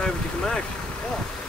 over to commercial. Yeah.